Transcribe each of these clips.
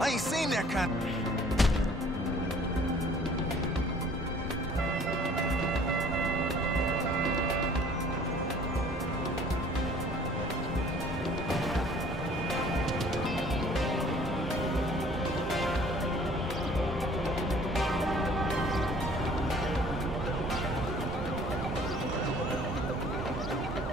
I ain't seen that kind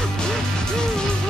Woo!